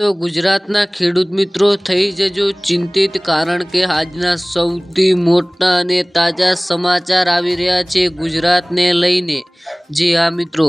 તો ગુજરાતના ખેડૂત મિત્રો, થઈ જજો ચિંતિત કારણ કે આજના સૌથી મોટા અને તાજા સમાચાર આવી રહ્યા છે ગુજરાતને લઈને. જી હા મિત્રો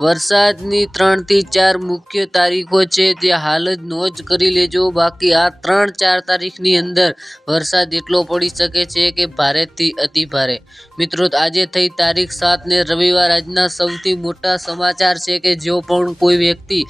વરસાદની ત્રણથી ચાર મુખ્ય તારીખો છે તે હાલ જ નોંધ કરી લેજો. બાકી આ ત્રણ ચાર તારીખની અંદર વરસાદ એટલો પડી શકે છે કે ભારેથી અતિ ભારે. મિત્રો, આજે થઈ તારીખ સાત ને રવિવાર. આજના સૌથી મોટા સમાચાર છે કે જો પણ કોઈ વ્યક્તિ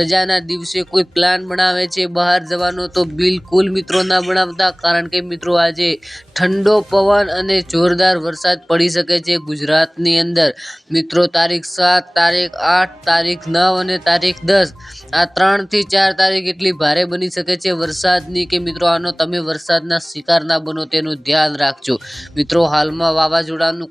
રજાના દિવસે કોઈ પ્લાન બનાવે છે બહાર જવાનો, તો બિલકુલ મિત્રો ના બનાવતા. કારણ કે મિત્રો, આજે ઠંડો પવન અને જોરદાર વરસાદ પડી શકે છે ગુજરાતની અંદર. મિત્રો, તારીખ સાત, તારીખ આઠ તારીખ, નવ અને તારીખ દસ. આ ત્રણથી ચાર તારીખ એટલી ભારે બની શકે છે વરસાદની કે મિત્રો આનો તમે વરસાદના શિકાર ના બનો તેનું ધ્યાન રાખજો. મિત્રો, હાલમાં વાવાઝોડાનું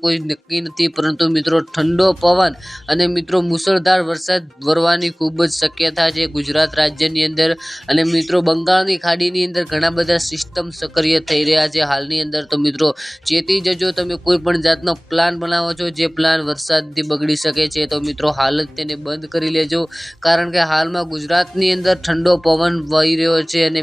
કોઈ નક્કી નથી, પરંતુ મિત્રો ઠંડો પવન અને મિત્રો મુસળધાર વરસાદ વરવાની ખૂબ જ શક્યતા છે ગુજરાત રાજ્યની અંદર. અને મિત્રો, બંગાળની ખાડીની અંદર ઘણા બધા સિસ્ટમ સક્રિય થઈ રહ્યા છે. હાલની અંદર તો મિત્રો ચેતી જજો, તમે કોઈ પણ જાતનો પ્લાન બનાવો છો, જે પ્લાન વરસાદથી બગડી શકે છે, તો મિત્રો હાલ જ તેને બંધ કરી લેજો. કારણ કે હાલમાં ગુજરાતની અંદર ઠંડો પવન વહી રહ્યો છે અને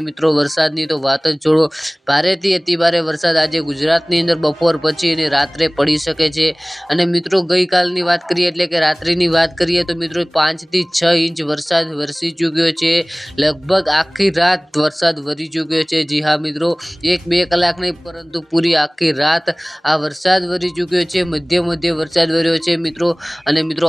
મિત્રો વરસાદની તો વાત જ છોડો ભારેથી અતિભારે વરસાદ આજે ગુજરાતની અંદર બપોર પછી અને રાત્રે પડી શકે છે. અને મિત્રો ગઈકાલની વાત કરીએ એટલે કે રાત્રિની વાત કરીએ તો મિત્રો પાંચથી છ ઇંચ વરસાદ વરસી ચૂક્યો છે. લગભગ આખી રાત વરસાદ વરી ચૂક્યો છે. જી હા મિત્રો, એક બે કલાક નહીં પરંતુ પૂરી આખી રાત આ વરસાદ વરી ચૂક્યો છે. મધ્ય મધ્ય વરસાદ વર્યો છે મિત્રો. અને મિત્રો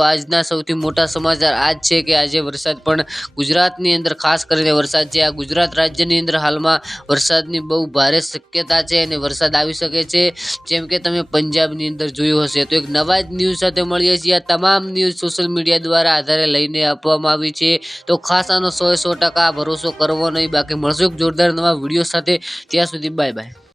આજના સૌથી મોટા સમાચાર આ જ છે કે આજે વરસાદ પણ ગુજરાતની અંદર, ખાસ કરીને વરસાદ છે આ ગુજરાત રાજ્યની અંદર હાલમાં વરસાદની બહુ ભારે શક્યતા છે અને વરસાદ આવી શકે છે. જેમ કે તમે પંજાબની અંદર જોયું હશે, તો એક નવા જ ન્યૂઝ સાથે મળીએ છીએ. આ તમામ ન્યૂઝ સોશિયલ મીડિયા દ્વારા આધારે લઈને આપવામાં આવી છે. તો ખાસ આનો સો સો ટકા ભરોસો કરવો નહીં, બાકી મળશું જોરદાર નવા વીડિયો સાથે. ત્યાં સુધી બાય બાય